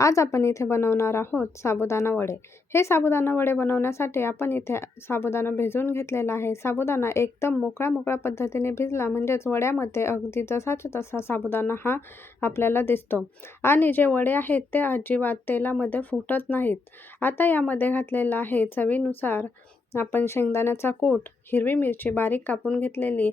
आज आपण इथे बनवणार आहोत साबुदाणा वडे. हे साबुदाणा वडे बनवण्यासाठी आपण इथे साबुदाणा भिजवून घेतलेला आहे. साबुदाणा एकदम मोकळ्या मोकळ्या पद्धतीने भिजला म्हणजेच वड्यामध्ये अगदी जसाच तसा साबुदाणा हा आपल्याला दिसतो. आणि जे वडे आहेत ते अजिबात तेलामध्ये फुटत नाहीत. आता यामध्ये घातलेलं आहे चवीनुसार आपण शेंगदाण्याचा कूट हिरवी मिरची बारीक कापून घेतलेली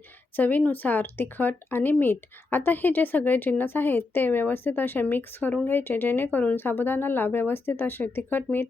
चवीनुसार तिखट आणि मीठ. आता हे जे सगळे जिन्नस आहेत ते व्यवस्थित असे मिक्स करून घ्यायचे जेणेकरून साबुदाण्याला व्यवस्थित असे तिखट मीठ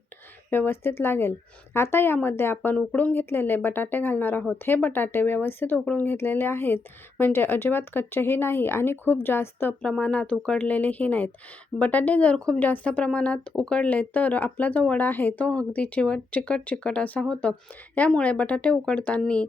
व्यवस्थित लागेल. आता यामध्ये आपण उकडून घेतलेले बटाटे घालणार आहोत. हे बटाटे व्यवस्थित उकडून घेतलेले आहेत म्हणजे अजिबात कच्चेही नाही आणि खूप जास्त प्रमाणात उकडलेलेही नाहीत. बटाटे जर खूप जास्त प्रमाणात उकडले तर आपला जो वडा आहे तो अगदी चिवट चिकट चिकट असा होतो. यामुळे बटाटे उकडताना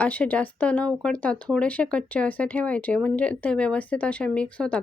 असे जास्त न उकडता थोडेसे कच्चे असे ठेवायचे म्हणजे ते व्यवस्थित असे मिक्स होतात.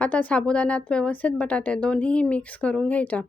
आता साबुदाण्यात व्यवस्थित बटाटे दोन्हीही मिक्स करून घ्यायच्या.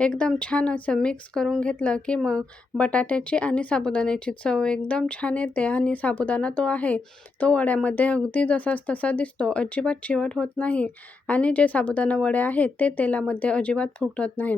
एकदम छान असं मिक्स करून घेतलं की मग बटाट्याची आणि साबुदाण्याची चव एकदम छान येते आणि साबुदाणा तो आहे तो वड्यामध्ये अगदी जसाच तसा दिसतो अजिबात चिवट होत नाही. आणि जे साबुदाणा वडे आहेत ते तेलामध्ये अजिबात फुटत नाही.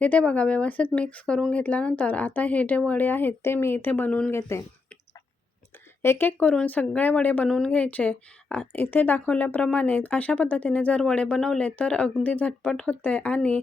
इथे बघा व्यवस्थित मिक्स करून घेतल्यानंतर आता हे जे वडे आहेत ते ते मी इथे बनवून घेते. एक एक करून सगळे वडे बनवून घ्यायचे. इथे दाखवल्याप्रमाणे अशा पद्धतीने जर वडे बनवले तर अगदी झटपट होते आणि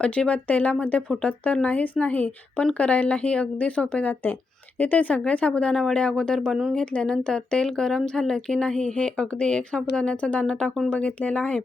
अजिबात तेलामध्ये फुटत तर नाहीच नाही पण करायलाही अगदी सोपे जाते. इथे सगळे साबुदाणा वडे अगोदर बनवून घेतल्यानंतर तेल गरम झालं की नाही हे अगदी एक साबुदाण्याचा दाणा टाकून बघितलेलं आहे.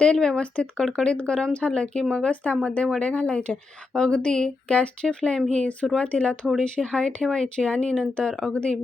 तेल व्यवस्थित कडकडीत गरम झालं की मगच त्यामध्ये वडे घालायचे. अगदी गॅसची फ्लेम ही सुरुवातीला थोडीशी हाय ठेवायची आणि नंतर अगदी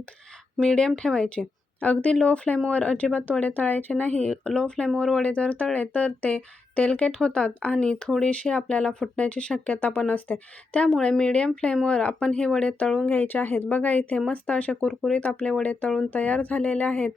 मीडियम ठेवायची. अगदी लो फ्लेमवर अजिबात वडे तळायचे नाही. लो फ्लेमवर वडे जर तळले तर ते तेलकेट होतात आणि थोडीशी आपल्याला फुटण्याची शक्यता पण असते. त्यामुळे मीडियम फ्लेमवर आपण हे वडे तळून घ्यायचे आहेत. बघा इथे मस्त असे कुरकुरीत आपले वडे तळून तयार झालेले आहेत.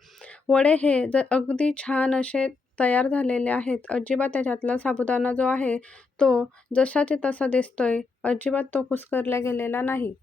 वडे हे जर अगदी छान असे तयार झालेले आहेत. अजिबात त्याच्यातला साबुदाणा जो आहे तो जशाचे तसा दिसतोय. अजिबात तो कुस्करला गेलेला नाही.